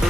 We'll